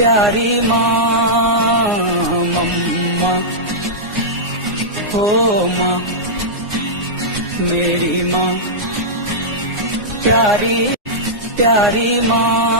प्यारी माँ मम्मा हो माँ मेरी माँ प्यारी प्यारी माँ।